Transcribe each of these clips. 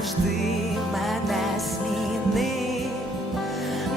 завжди мене зміни,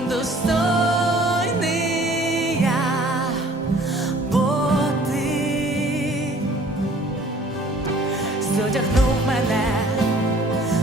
достойний я, бо ти зодягнув мене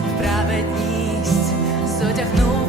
в праведність, зодягнув.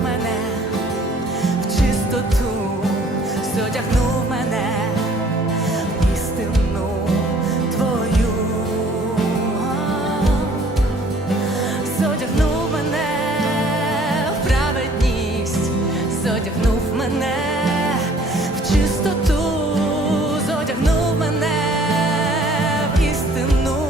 мене.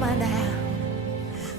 мене,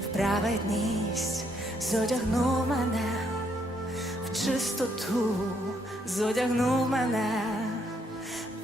в праведність зодягнув мене, в чистоту зодягнув мене,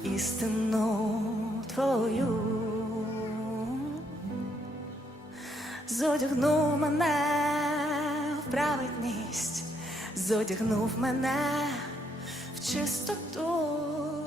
істину твою, зодягнув мене, в праведність, зодягнув мене, в чистоту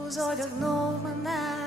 зодягнув мене.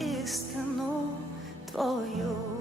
в Істину твою.